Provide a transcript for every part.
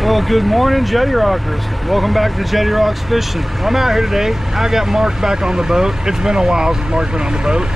Well, good morning, Jettie Rockers. Welcome back to Jettie Rocks Fishing. I'm out here today. I got Mark back on the boat. It's been a while since Mark's been on the boat.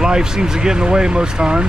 Life seems to get in the way most times.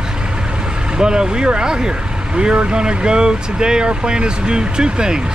But uh, we are out here. We are going to go today. Our plan is to do two things.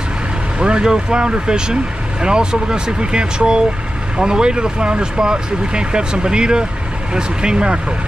We're going to go flounder fishing, and also we're going to see if we can't troll on the way to the flounder spot, see if we can't catch some bonita and some king mackerel.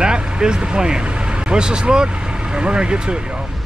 That is the plan. Wish us luck, and we're going to get to it, y'all.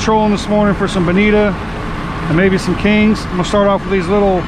Trolling this morning for some bonita and maybe some kings. I'm gonna start off with these little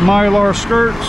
mylar skirts.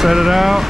Set it out.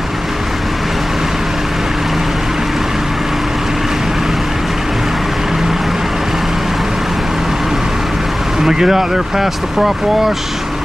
I'm gonna get out there past the prop wash.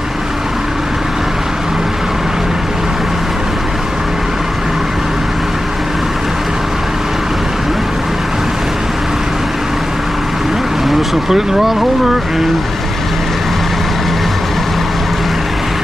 Just put it in the rod holder and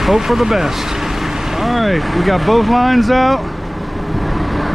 hope for the best. All right, we got both lines out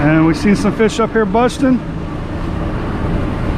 and we've seen some fish up here busting.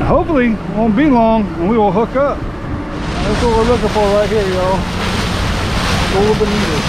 Hopefully it won't be long and we will hook up. That's what we're looking for right here, y'all. Full bonitas.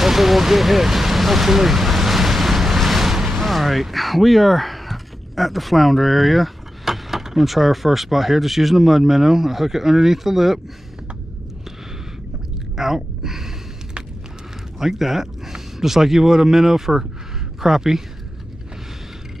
Hopefully we'll get hit. Hopefully. All right, we are at the flounder area. I'm gonna try our first spot here, just using the mud minnow. I hook it underneath the lip. Out. Like that. Just like you would a minnow for crappie.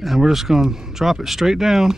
And we're just gonna drop it straight down.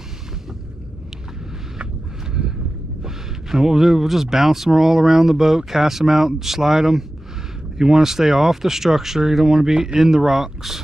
And what we'll do, we'll just bounce them all around the boat, cast them out, slide them. You wanna stay off the structure. You don't wanna be in the rocks.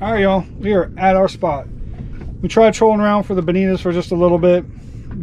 All right, y'all, we are at our spot. We tried trolling around for the bonitas for just a little bit.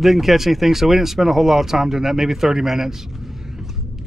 Didn't catch anything, so we didn't spend a whole lot of time doing that, maybe 30 minutes.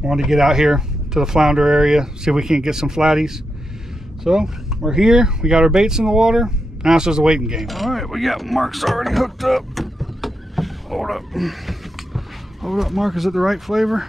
Wanted to get out here to the flounder area, see if we can't get some flatties. So, we're here. We got our baits in the water. Now it's just a waiting game. All right, we got Mark's already hooked up. Hold up. Hold up, Mark. Is it the right flavor?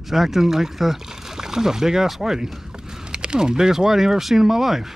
It's acting like the... That's a big-ass whiting. Oh, the biggest whiting I've ever seen in my life.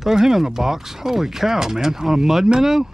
Throw him in the box. Holy cow, man. On a mud minnow?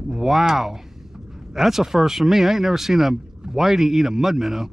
Wow. That's a first for me. I ain't never seen a whiting eat a mud minnow.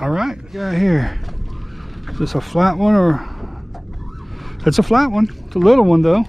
All right, got here. Is this a flat one or? It's a flat one. It's a little one though.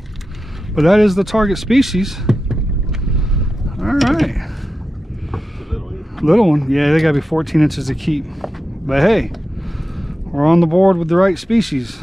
But that is the target species. All right. Little one. Yeah, they gotta be 14 inches to keep. But hey, we're on the board with the right species.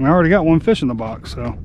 I already got one fish in the box, so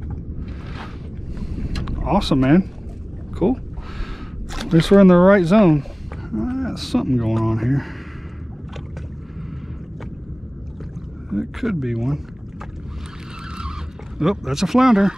awesome, man. Cool. At least we're in the right zone. I got something going on here. It could be one. Oh, that's a flounder.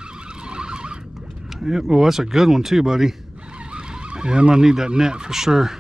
Yep. Oh, that's a good one too, buddy. Yeah, I'm gonna need that net for sure.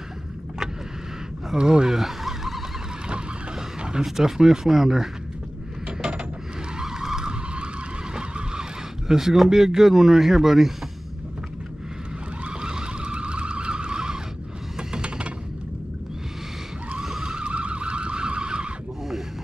Oh yeah. That's definitely a flounder. This is gonna be a good one right here, buddy.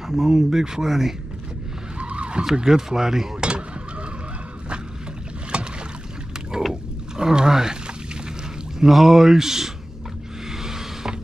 Come on, big flatty. That's a good flatty. Oh, all right. Nice.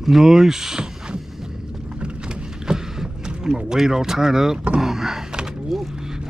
Nice. I'm gonna weight all tied up.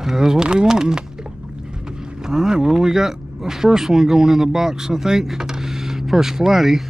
That's what we want. All right, well, we got the first one going in the box, I think. First flatty.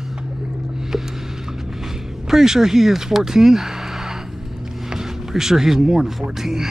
Pretty sure he is 14. Pretty sure he's more than 14.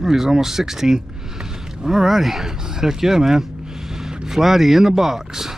Oh, he's almost 16. Alrighty. Heck yeah, man. Flatty in the box.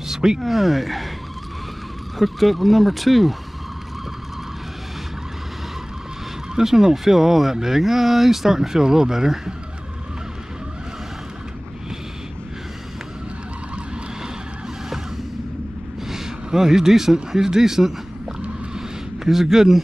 Sweet. Alright. Hooked up with number two. This one don't feel all that big. Uh, he's starting to feel a little better. Oh, he's decent. He's decent. He's a good one.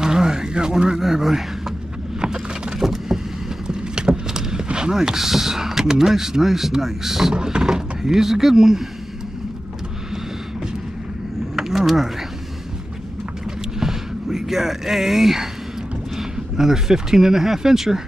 All right, got one right there, buddy. Nice, nice, nice, nice. He's a good one. All right. Got a another 15 and a half incher.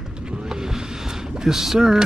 Yes, sir.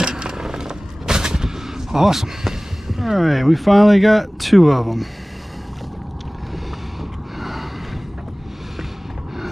Awesome. All right, we finally got two of them.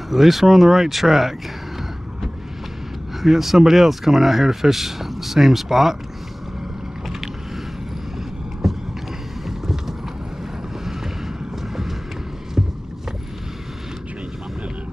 At least we're on the right track. We got somebody else coming out here to fish the same spot. Change my minute.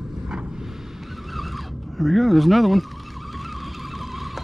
There we go. There's another one.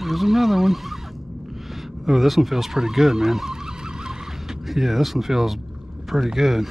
There's another one. Oh, this one feels pretty good, man. Yeah, this one feels pretty good.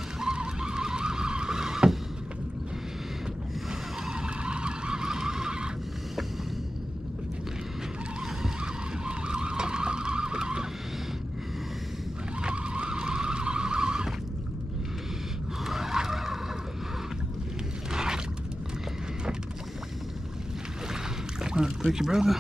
Brother.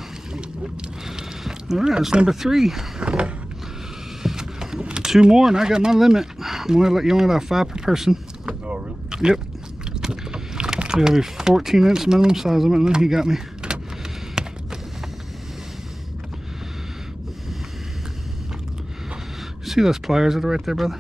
All right, it's number three. Two more, and I got my limit. I'm gonna let you only allow five per person. Oh, really? Yep. So gotta be 14 inch minimum size limit, and then he got me. See those pliers that are right there, brother?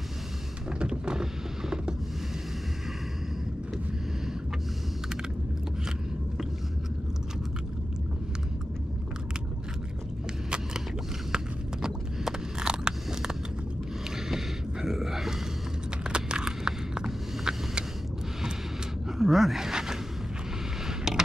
Alrighty.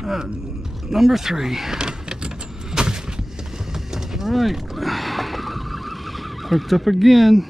Uh, number three. Alright. Hooked up again.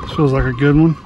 This feels like a good one.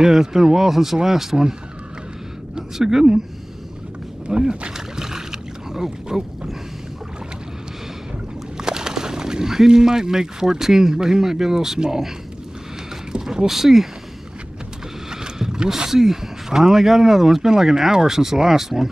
Yeah, it's been a while since the last one. That's a good one. Oh yeah. Oh, oh. He might make 14, but he might be a little small. We'll see. We'll see. Finally got another one. It's been like an hour since the last one.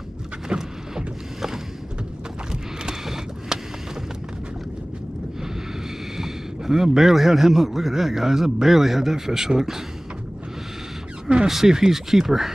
I barely had him hooked. Look at that, guys. I barely had that fish hooked. Let's see if he's keeper.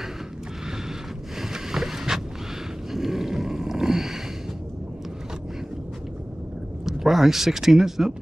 Wow, he's 16 inches. Nope.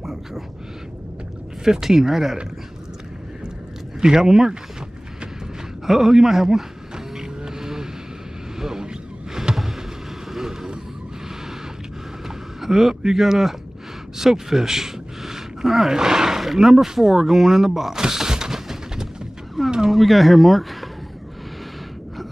15 right at it. You got one, Mark? Uh oh, you might have one. Oh, you got a soapfish. All right, number four going in the box. Uh, what we got here, Mark?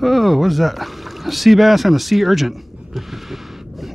Oh, what is that? A sea bass and a sea urchin.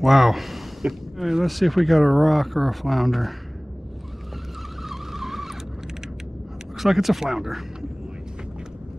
Wow. All right, let's see if we got a rock or a flounder. Looks like it's a flounder.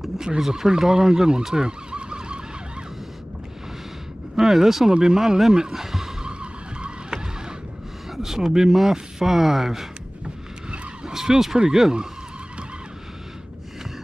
Looks like it's a pretty doggone good one too. All right, this one will be my limit. This will be my five. This feels pretty good.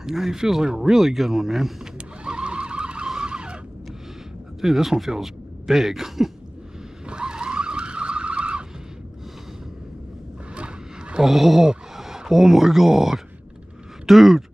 Yeah, he feels like a really good one, man. Dude, this one feels big. oh, oh my god. Dude,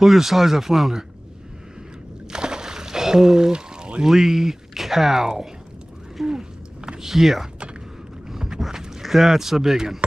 look at the size of that flounder. Holy cow. Yeah. That's a big one.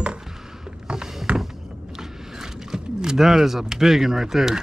That is a big one right there.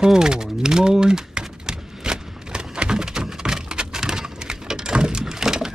Holy moly.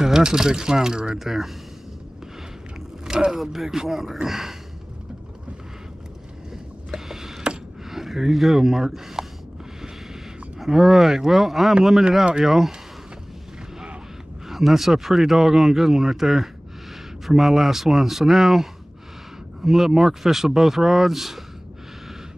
Yeah, that's a big flounder right there. That's a big flounder. There you go, Mark. All right, well, I'm limited out, y'all. And that's a pretty doggone good one right there for my last one. So now I'm gonna let Mark fish with both rods.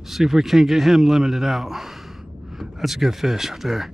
See if we can get him limited out. That's a good fish right there.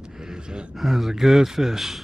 That is a good fish.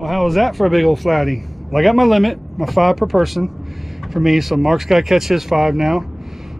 Well, how was that for a big old flatty? Well, I got my limit, my five per person for me. So Mark's got to catch his five now.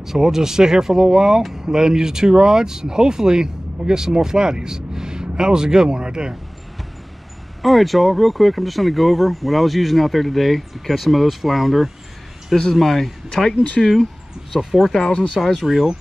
So we'll just sit here for a little while, let him use two rods, and hopefully we'll get some more flatties. That was a good one right there. All right, y'all, real quick, I'm just gonna go over what I was using out there today to catch some of those flounder. This is my Titan 2. It's a 4,000 size reel.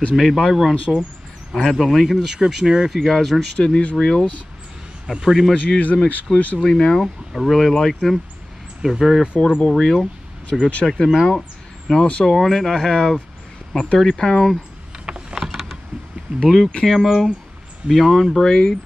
It's made by RUNCL. I have the link in the description area if you guys are interested in these reels. I pretty much use them exclusively now. I really like them. They're very affordable reel, so go check them out. And also on it, I have my 30 pound blue camo beyond braid.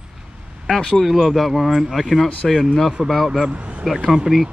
Absolutely love that line. I cannot say enough about that, that company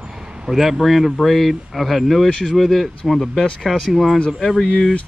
or that brand of braid. I've had no issues with it. It's one of the best casting lines I've ever used.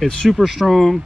It's super strong.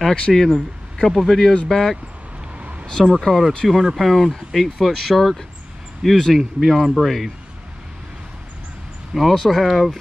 Actually, in a couple videos back, Summer caught a 200 pound, eight foot shark using Beyond Braid. I also have,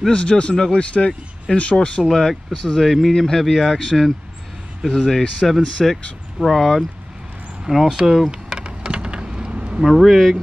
this is just an Ugly Stik, Inshore Select. This is a medium heavy action. This is a 7.6 rod. And also my rig,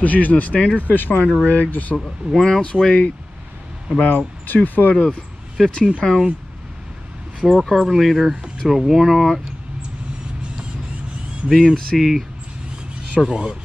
just using a standard fish finder rig, just a one ounce weight, about two foot of 15 pound fluorocarbon leader to a one aught VMC circle hook.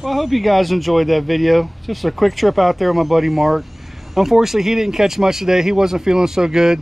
Well, I hope you guys enjoyed that video. Just a quick trip out there with my buddy Mark. Unfortunately, he didn't catch much today. He wasn't feeling so good.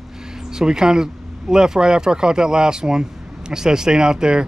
So we kind of left right after I caught that last one instead of staying out there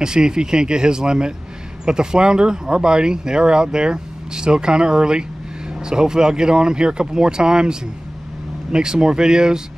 and seeing if he can't get his limit. But the flounder are biting. They are out there. Still kind of early. So hopefully I'll get on them here a couple more times make some more videos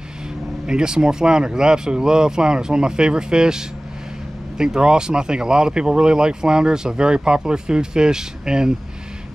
and get some more flounder because I absolutely love flounder. It's one of my favorite fish. I think they're awesome. I think a lot of people really like flounder. It's a very popular food fish and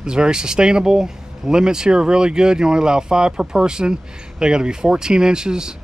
it's very sustainable. The limits here are really good. You only allow five per person. They got to be 14 inches.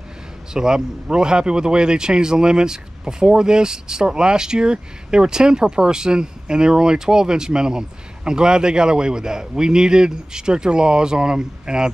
So I'm real happy with the way they changed the limits. Before this, start last year, they were 10 per person and they were only 12 inch minimum. I'm glad they got away with that. We needed stricter laws on them and I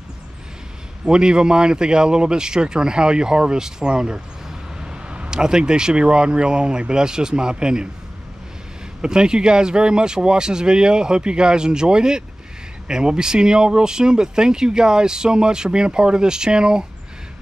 wouldn't even mind if they got a little bit stricter on how you harvest flounder. I think they should be rod and reel only, but that's just my opinion. But thank you guys very much for watching this video. Hope you guys enjoyed it. And we'll be seeing you all real soon. But thank you guys so much for being a part of this channel.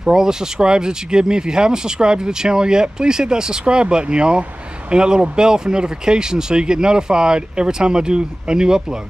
For all the subscribes that you give me. If you haven't subscribed to the channel yet, please hit that subscribe button, y'all. And that little bell for notifications so you get notified every time I do a new upload.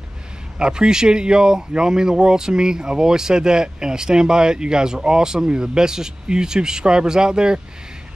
I appreciate it, y'all. Y'all mean the world to me. I've always said that, and I stand by it. You guys are awesome. You're the best YouTube subscribers out there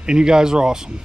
and you guys are awesome.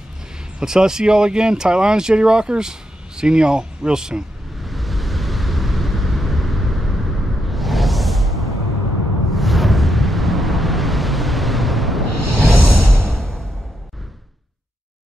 Until I see y'all again, tight lines, Jettie Rockers. Seeing y'all real soon.